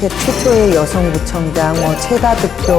이렇게 최초의 여성 구청장, 뭐 최다 득표,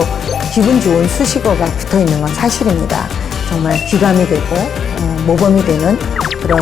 기분 좋은 수식어가 붙어 있는 건 사실입니다. 정말 귀감이 되고 어, 모범이 되는 그런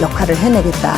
역할을 해내겠다.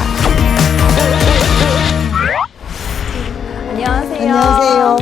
안녕하세요. 안녕하세요.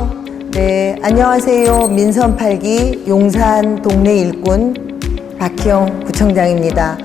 네, 안녕하세요. 민선 8기 용산 동네 일꾼 박희영 구청장입니다.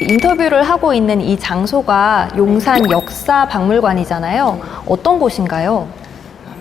인터뷰를 하고 있는 이 장소가 용산 역사 박물관이잖아요. 어떤 곳인가요?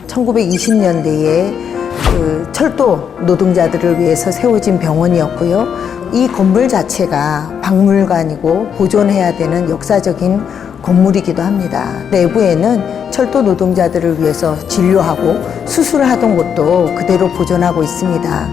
1920년대에 그 철도 노동자들을 위해서 세워진 병원이었고요. 이 건물 자체가 박물관이고 보존해야 되는 역사적인 건물이기도 합니다. 내부에는 철도 노동자들을 위해서 진료하고 수술을 하던 곳도 그대로 보존하고 있습니다.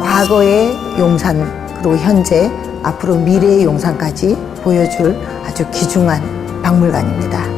과거의 용산, 그리고 현재, 앞으로 미래의 용산까지 보여줄 아주 귀중한 박물관입니다.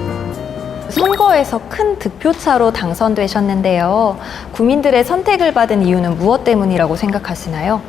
선거에서 큰 득표차로 당선되셨는데요. 국민들의 선택을 받은 이유는 무엇 때문이라고 생각하시나요?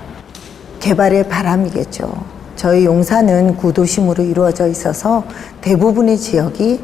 개발의 바람이겠죠. 저희 용산은 구도심으로 이루어져 있어서 대부분의 지역이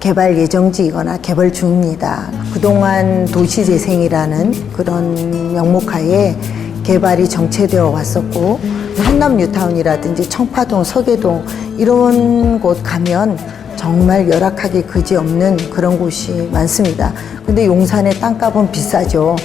개발 예정지이거나 개발 중입니다. 그동안 도시재생이라는 그런 명목하에 개발이 정체되어 왔었고 한남 뉴타운이라든지 청파동, 서계동 이런 곳 가면 정말 열악하기 그지없는 그런 곳이 많습니다. 근데 용산의 땅값은 비싸죠.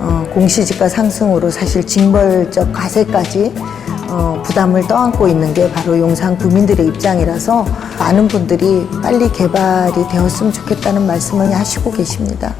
어, 공시지가 상승으로 사실 징벌적 과세까지 어, 부담을 떠안고 있는 게 바로 용산 구민들의 입장이라서 많은 분들이 빨리 개발이 되었으면 좋겠다는 말씀을 하시고 계십니다.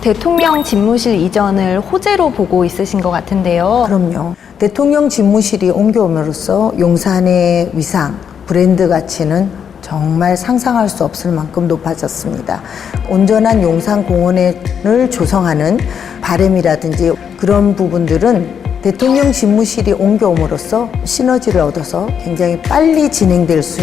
대통령 집무실 이전을 호재로 보고 있으신 것 같은데요. 그럼요. 대통령 집무실이 옮겨옴으로써 용산의 위상, 브랜드 가치는 정말 상상할 수 없을 만큼 높아졌습니다. 온전한 용산 공원을 조성하는 바램이라든지 그런 부분들은 대통령 집무실이 옮겨옴으로써 시너지를 얻어서 굉장히 빨리 진행될 수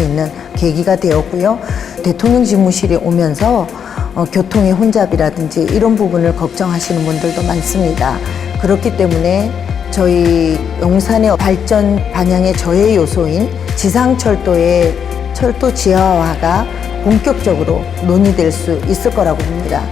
있는 계기가 되었고요. 대통령 집무실이 오면서 어, 교통의 혼잡이라든지 이런 부분을 걱정하시는 분들도 많습니다. 그렇기 때문에 저희 용산의 발전 방향의 저해 요소인 지상철도의 철도 지하화가 본격적으로 논의될 수 있을 거라고 봅니다.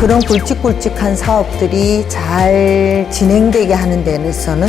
그런 굵직굵직한 사업들이 잘 진행되게 하는 데에서는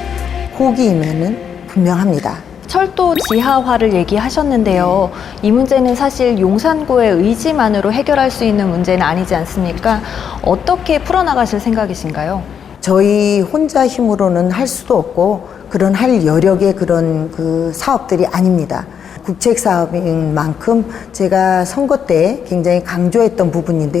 호기임에는 분명합니다. 철도 지하화를 얘기하셨는데요. 이 문제는 사실 용산구의 의지만으로 해결할 수 있는 문제는 아니지 않습니까? 어떻게 풀어나가실 생각이신가요? 저희 혼자 힘으로는 할 수도 없고 그런 할 여력의 그런 그 사업들이 아닙니다. 국책 사업인 만큼 제가 선거 때 굉장히 강조했던 부분인데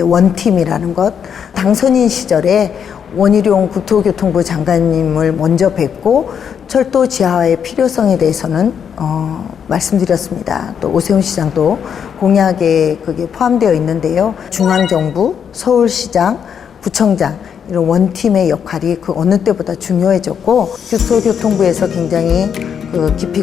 원팀이라는 것 당선인 시절에 원희룡 국토교통부 장관님을 먼저 뵙고 철도 지하화의 필요성에 대해서는 어, 말씀드렸습니다. 또 오세훈 시장도 공약에 그게 포함되어 있는데요. 중앙정부, 서울시장, 구청장 이런 원팀의 역할이 그 어느 때보다 중요해졌고 교토교통부에서 굉장히 그 깊이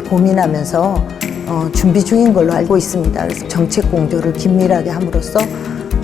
고민하면서 어, 준비 중인 걸로 알고 있습니다. 그래서 정책 공조를 긴밀하게 함으로써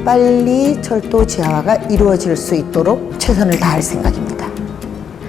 빨리 철도 지하화가 이루어질 수 있도록 최선을 다할 생각입니다.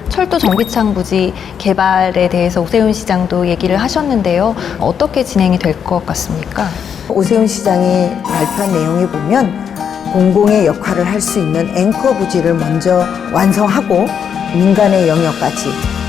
철도 정비창 부지 개발에 대해서 오세훈 시장도 얘기를 하셨는데요. 어떻게 진행이 될 것 같습니까? 오세훈 시장이 발표한 내용에 보면 공공의 역할을 할 수 있는 앵커 부지를 먼저 완성하고 민간의 영역까지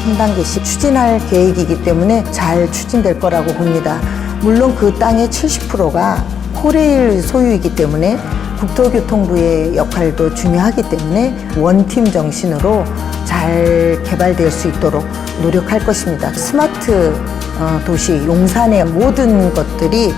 한 단계씩 추진할 계획이기 때문에 잘 추진될 거라고 봅니다. 물론 그 땅의 70%가 코레일 소유이기 때문에 국토교통부의 역할도 중요하기 때문에 원팀 정신으로 잘 개발될 수 있도록 노력할 것입니다. 스마트 어, 도시 용산의 모든 것들이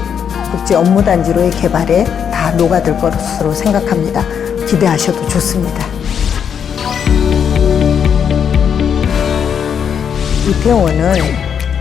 국제 업무단지로의 개발에 다 녹아들 것으로 생각합니다. 기대하셔도 좋습니다. 이태원은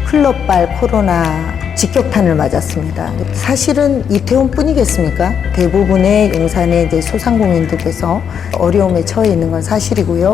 클럽발 코로나 직격탄을 맞았습니다. 사실은 이태원 뿐이겠습니까? 대부분의 용산의 이제 소상공인들께서 어려움에 처해 있는 건 사실이고요.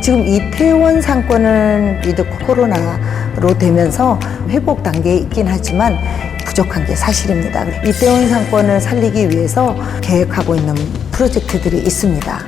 지금 이태원 상권은 위드 코로나로 되면서 회복 단계에 있긴 하지만 부족한 게 사실입니다. 이태원 상권을 살리기 위해서 계획하고 있는 프로젝트들이 있습니다.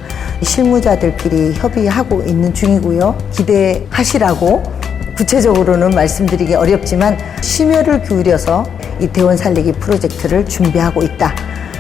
실무자들끼리 협의하고 있는 중이고요. 기대하시라고 구체적으로는 말씀드리기 어렵지만 심혈을 기울여서 이태원 살리기 프로젝트를 준비하고 있다.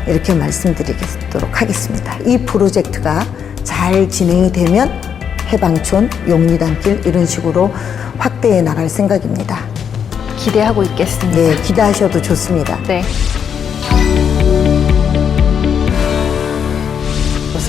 이렇게 말씀드리도록 하겠습니다. 이 프로젝트가 잘 진행이 되면 해방촌, 용리단길 이런 식으로 확대해 나갈 생각입니다. 기대하고 있겠습니다. 네, 기대하셔도 좋습니다. 네.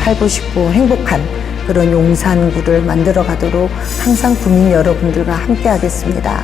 살고 싶고 행복한 그런 용산구를 만들어 가도록 항상 구민 여러분들과 함께 하겠습니다.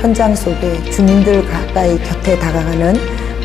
현장 속에 주민들 가까이 곁에 다가가는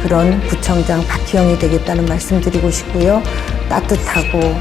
그런 구청장 박희영이 되겠다는 말씀 드리고 싶고요. 따뜻하고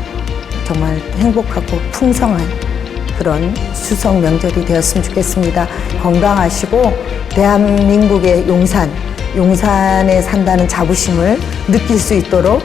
정말 행복하고 풍성한 그런 추석 명절이 되었으면 좋겠습니다. 건강하시고 대한민국의 용산, 용산에 산다는 자부심을 느낄 수 있도록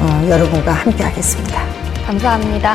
어, 여러분과 함께 하겠습니다. 감사합니다.